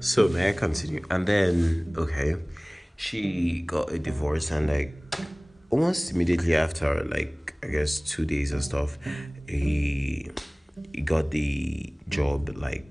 So may I continue? And then okay, she got a divorce and like almost immediately after, like I guess two days and stuff, he he got the job like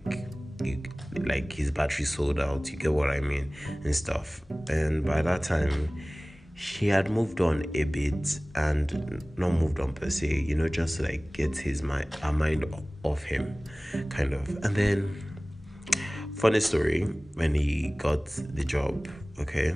he, like his battery sold out. You get what I mean and stuff. And by that time, she had moved on a bit and not moved on per se. You know, just like get his mind, her mind off him, kind of. And then funny story when he got the job okay?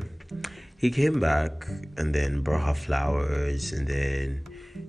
He came back and then brought her flowers and then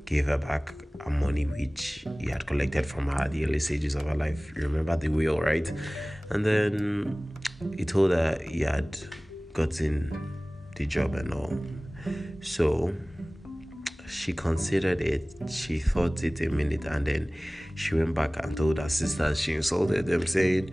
gave her back her money which he had collected from her the early stages of her life. You remember the will right? And then he told her he had gotten the job and all. So she considered it she thought it a minute and then she went back and told her sisters she insulted them saying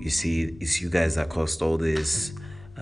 you see it's you guys that caused all this.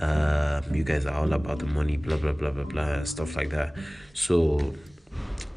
Uh, you guys are all about the money blah blah blah blah blah stuff like that. So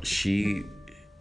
she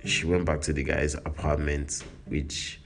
she went back to the guy's apartment which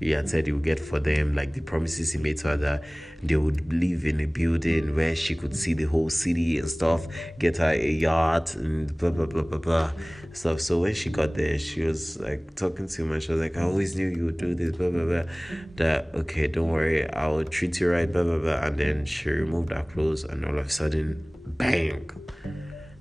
he had said he would get for them, like the promises he made to her that they would live in a building where she could see the whole city and stuff, get her a yacht and blah blah blah blah blah stuff. So when she got there, she was like talking to him and she was like, I always knew you would do this, blah blah blah. That okay, don't worry, I'll treat you right, blah blah blah. And then she removed her clothes and all of a sudden, bang,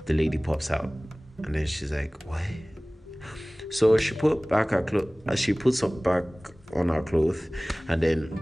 the lady pops out. And then she's like, What? So she put back her clothes. She puts up back on her clothes. And then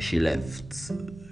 she left.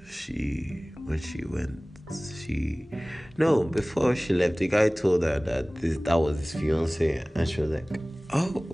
She when she went she no before she left the guy told her that this that was his fiance. And she was like oh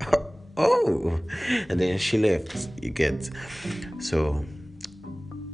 oh. And then she left you get. So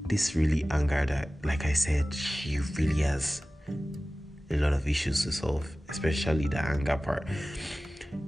this really angered her. Like i said she really has a lot of issues to solve especially the anger part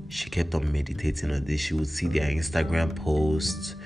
she kept on meditating on this. She would see their Instagram posts,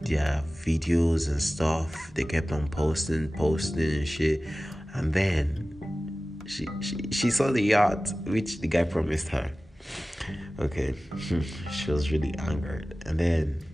their videos and stuff. They kept on posting, posting and shit. And then she she, she saw the yacht which the guy promised her. Okay. she was really angered. And then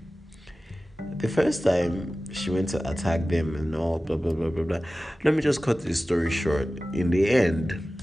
the first time she went to attack them and all blah blah blah blah blah. Let me just cut this story short. In the end,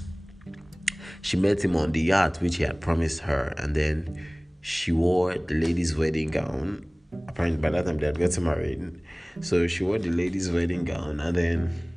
she met him on the yacht which he had promised her, and then she wore the lady's wedding gown. Apparently, by that time they had gotten married, so she wore the lady's wedding gown, and then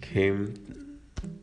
came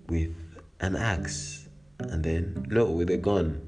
with an axe, and then no, with a gun,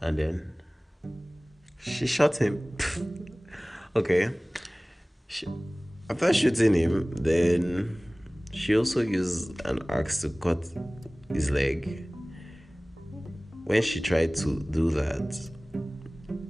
and then she shot him. okay, she, after shooting him, then she also used an axe to cut his leg when she tried to do that,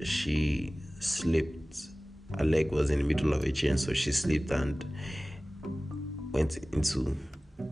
she slipped. Her leg was in the middle of a chain, so she slipped and went into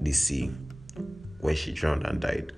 the sea where she drowned and died.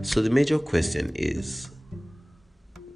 So the major question is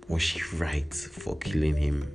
was she right for killing him?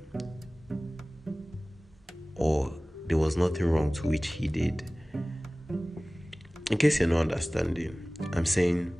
Or there was nothing wrong to which he did? In case you're not understanding, I'm saying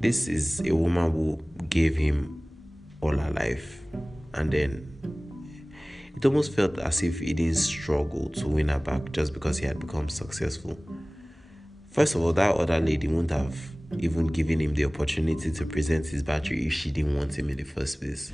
this is a woman who gave him all her life and then it almost felt as if he didn't struggle to win her back just because he had become successful. First of all, that other lady wouldn't have even given him the opportunity to present his battery if she didn't want him in the first place.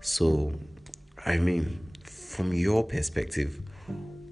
So, I mean, from your perspective,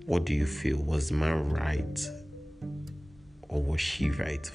what do you feel? Was the man right? Or was she right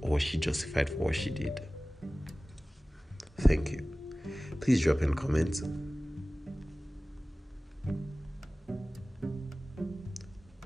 or she justified for what she did? Thank you. Please drop in comments.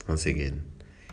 Once again,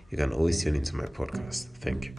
you can always tune into my podcast. Thank you.